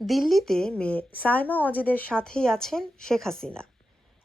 দিল্লিতে মেয়ে সাইমা অজেদের সাথেই আছেন শেখ হাসিনা।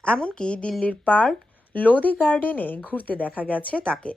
এমনকি দিল্লির পার্ক লোদি গার্ডেনে ঘুরতে দেখা গেছে তাকে।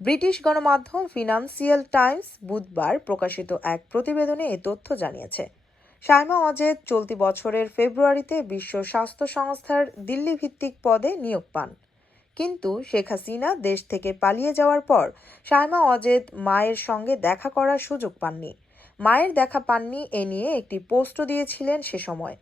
ব্রিটিশ গণমাধ্যম ফিনান্সিয়াল টাইমস বুধবার প্রকাশিত এক প্রতিবেদনে এ তথ্য জানিয়েছে। সাইমা অজেদ চলতি বছরের ফেব্রুয়ারিতে বিশ্ব স্বাস্থ্য সংস্থার দিল্লি ভিত্তিক পদে নিয়োগ পান। কিন্তু শেখ হাসিনা দেশ থেকে পালিয়ে যাওয়ার পর সাইমা অজেদ মায়ের সঙ্গে দেখা করার সুযোগ পাননি। মায়ের দেখা পাননি এ নিয়ে একটি পোস্টও দিয়েছিলেন সে সময়।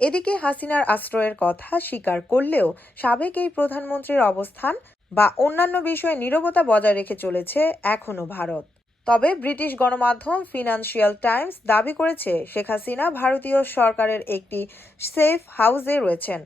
এদিকে হাসিনার আশ্রয়ের কথা স্বীকার করলেও সাবেক এই প্রধানমন্ত্রীর অবস্থান বা অন্যান্য বিষয়ে নীরবতা বজায় রেখে চলেছে এখনও ভারত। তবে ব্রিটিশ গণমাধ্যম ফিনান্সিয়াল টাইমস দাবি করেছে, শেখ হাসিনা ভারতীয় সরকারের একটি সেফ হাউসে রয়েছেন।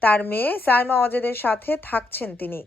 তার মেয়ে সাইমা অজেদের সাথে থাকছেন তিনি।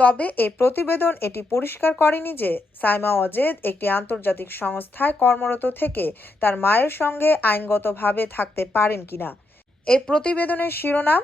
তবে এই প্রতিবেদন এটি পরিষ্কার করেনি যে সাইমা অজেদ একটি আন্তর্জাতিক সংস্থায় কর্মরত থেকে তার মায়ের সঙ্গে আইনগতভাবে থাকতে পারেন কিনা। এই প্রতিবেদনের শিরোনাম,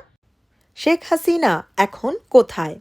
শেখ হাসিনা এখন কোথায়?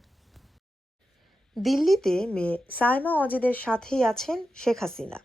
দিল্লিতে মেয়ে সাইমা অজেদের সাথেই আছেন শেখ হাসিনা।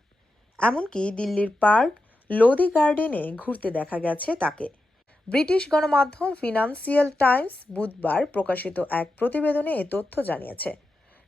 এমনকি দিল্লির পার্ক, লোদি গার্ডেনে ঘুরতে দেখা গেছে তাকে। ব্রিটিশ গণমাধ্যম ফিনান্সিয়াল টাইমস বুধবার প্রকাশিত এক প্রতিবেদনে এ তথ্য জানিয়েছে।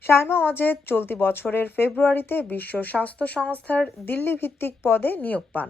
সাইমা অজেদ চলতি বছরের ফেব্রুয়ারিতে বিশ্ব স্বাস্থ্য সংস্থার দিল্লি ভিত্তিক পদে নিয়োগ পান।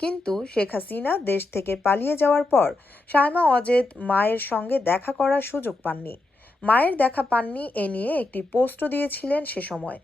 কিন্তু শেখ হাসিনা দেশ থেকে পালিয়ে যাওয়ার পর সাইমা অজেদ মায়ের সঙ্গে দেখা করার সুযোগ পাননি। মায়ের দেখা পাননি এ নিয়ে একটি পোস্টও দিয়েছিলেন সে সময়।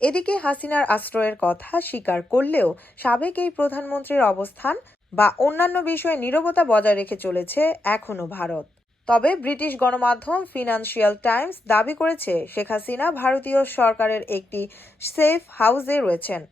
এদিকে হাসিনার আশ্রয়ের কথা স্বীকার করলেও সাবেক এই প্রধানমন্ত্রীর অবস্থান বা অন্যান্য বিষয়ে নীরবতা বজায় রেখে চলেছে এখনও ভারত। তবে ব্রিটিশ গণমাধ্যম ফিনান্সিয়াল টাইমস দাবি করেছে, শেখ হাসিনা ভারতীয় সরকারের একটি সেফ হাউসে রয়েছেন।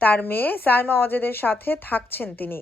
তার মেয়ে সাইমা অজেদের সাথে থাকছেন তিনি।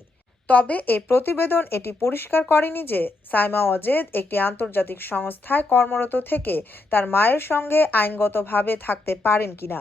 তবে এই প্রতিবেদন এটি পরিষ্কার করেনি যে সাইমা অজেদ একটি আন্তর্জাতিক সংস্থায় কর্মরত থেকে তার মায়ের সঙ্গে আইনগতভাবে থাকতে পারেন কিনা।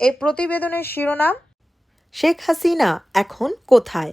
এই প্রতিবেদনের শিরোনাম, শেখ হাসিনা এখন কোথায়?